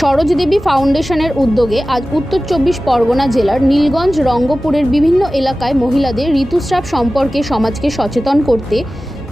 সরোজদেবী ফাউন্ডেশনের উদ্যোগে আজ উত্তর চব্বিশ পরগনা জেলার নীলগঞ্জ, রঙ্গপুরের বিভিন্ন এলাকায় মহিলাদের ঋতুস্রাব সম্পর্কে সমাজকে সচেতন করতে,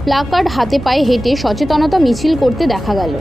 প্লাকার্ড হাতে পায়ে হেঁটে সচেতনতা মিছিল করতে দেখা গেল।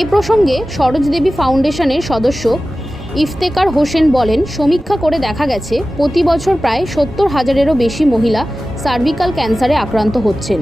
এ প্রসঙ্গে সরোজদেবী ফাউন্ডেশনের সদস্য ইফতেকার হোসেন বলেন, সমীক্ষা করে দেখা গেছে, প্রতি বছর প্রায় সত্তর হাজারেরও বেশি মহিলা সার্ভিক্যাল ক্যান্সারে আক্রান্ত হচ্ছেন।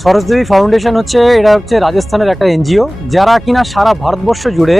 সরোজদেবী ফাউন্ডেশন হচ্ছে এটা হচ্ছে রাজস্থানের একটা এনজিও, যারা কিনা সারা ভারতবর্ষ জুড়ে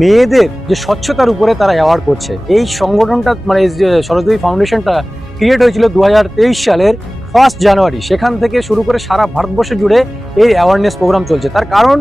মেয়েদের যে স্বচ্ছতার উপরে তারা অ্যাওয়ার্ড করছে। এই সংগঠনটা মানে যে সরোজদেবী ফাউন্ডেশনটা ক্রিয়েট হয়েছিল দু হাজার তেইশ সালের ফার্স্ট জানুয়ারি সেখান থেকে শুরু করে সারা ভারতবর্ষ জুড়ে এই অ্যাওয়ারনেস প্রোগ্রাম চলছে। তার কারণ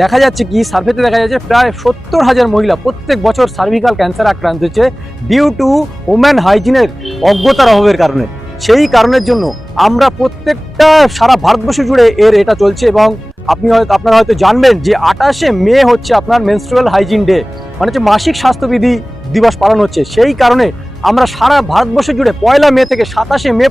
দেখা যাচ্ছে কি সার্ভেতে দেখা যাচ্ছে প্রায় সত্তর হাজার মহিলা প্রত্যেক বছর সার্ভিক্যাল ক্যান্সার আক্রান্ত হচ্ছে ডিউ টু ওম্যান হাইজিনের অজ্ঞতার অভাবের কারণে। সেই কারণের জন্য আমরা প্রত্যেকটা সারা ভারতবর্ষ জুড়ে এর এটা চলছে এবং আপনি হয়তো, আপনারা হয়তো জানবেন যে আঠাশে মে হচ্ছে আপনার মেনস্ট্রুয়াল হাইজিন ডে মানে হচ্ছে মাসিক স্বাস্থ্যবিধি দিবস পালন হচ্ছে। সেই কারণে আমরা সারা ভারতবর্ষ জুড়ে পয়লা মে থেকে সাতাশে মে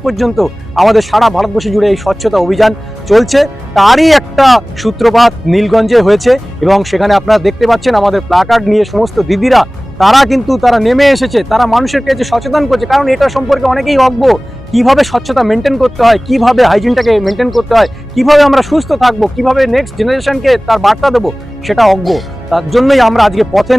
পর্যন্ত আমাদের সারা ভারতবর্ষ জুড়ে এই স্বচ্ছতা অভিযান চলছে। তারই একটা সূত্রপাত নীলগঞ্জে হয়েছে এবং সেখানে আপনারা দেখতে পাচ্ছেন আমাদের প্লাকার্ড নিয়ে সমস্ত দিদিরা, তারা কিন্তু তারা নেমে এসেছে, তারা মানুষের কাছে সচেতন করছে, কারণ এটা সম্পর্কে অনেকেই অজ্ঞ। কীভাবে স্বচ্ছতা মেনটেন করতে হয় কীভাবে হাইজিনটাকে মেনটেন করতে হয় কীভাবে আমরা সুস্থ থাকব কীভাবে নেক্সট জেনারেশনকে তার বার্তা দেবো সেটা অজ্ঞ। তার জন্যই আমরা আজকে পথে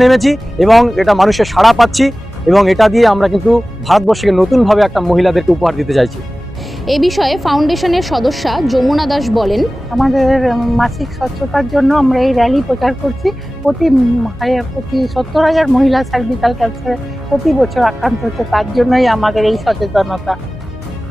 নেমেছি এবং এটা মানুষের সাড়া পাচ্ছি এবং এটা দিয়ে আমরা কিন্তু ভারতবর্ষকে নতুনভাবে একটা মহিলাদেরকে উপহার দিতে চাইছি। এ বিষয়ে ফাউন্ডেশনের সদস্যা যমুনা দাস বলেন আমাদের মাসিক স্বচ্ছতার জন্য আমরা এই র্যালি প্রচার করছি। প্রতি প্রতি সত্তর হাজার মহিলা সার্ভিক্যাল ক্যান্সারে প্রতি বছর আক্রান্ত হচ্ছে তার জন্যই আমাদের এই সচেতনতা।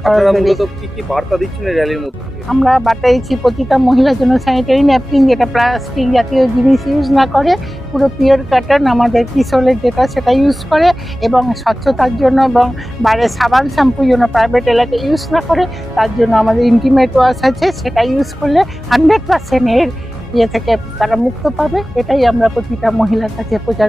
আপনারা মূলত কি কি বার্তা দিচ্ছেন এই র্যালির মধ্যে দিয়ে? আমরা বাটাইছি প্রতিটা মহিলার জন্য স্যানিটারি ন্যাপকিন যেটা প্লাস্টিক জাতীয় জিনিস ইউজ না করে পুরো পিওর কাটন আমাদের কিশোরের যেটা সেটা ইউজ করে এবং স্বচ্ছতার জন্য এবং বাইরে সাবান শ্যাম্পু জন্য প্রাইভেট এলাকায় ইউজ না করে তার জন্য আমাদের ইন্টিমেট ওয়াশ আছে সেটা ইউজ করলে হান্ড্রেড পার্সেন্ট এর ইয়ে থেকে তারা মুক্ত পাবে এটাই আমরা প্রতিটা মহিলার কাছে প্রচার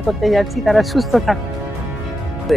করতে যাচ্ছি তারা সুস্থ থাকবে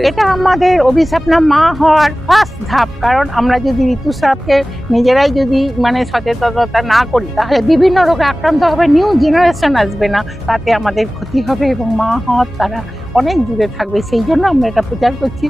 এটা আমাদের অভিশাপনা মা হওয়ার ফার্স্ট ধাপ। কারণ আমরা যদি ঋতুস্রাবকে নিজেরাই যদি মানে সচেতনতা না করি তাহলে বিভিন্ন রোগে আক্রান্ত হবে নিউ জেনারেশন আসবে না। তাতে আমাদের ক্ষতি হবে এবং মা হওয়ার তারা অনেক দূরে থাকবে। সেই জন্য আমরা এটা প্রচার করছি।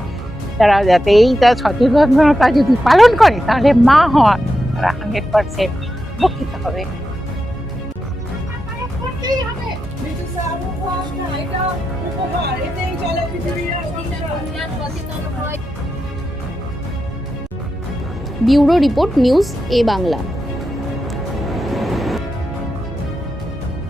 তারা যাতে এইটা সচেতনতা যদি পালন করে তাহলে মা হওয়ার তারা হান্ড্রেড পার্সেন্ট উপকৃত হবে। এটা উপহার এতেই চলে সংসার। ব্যুরো রিপোর্ট নিউজ এ বাংলা।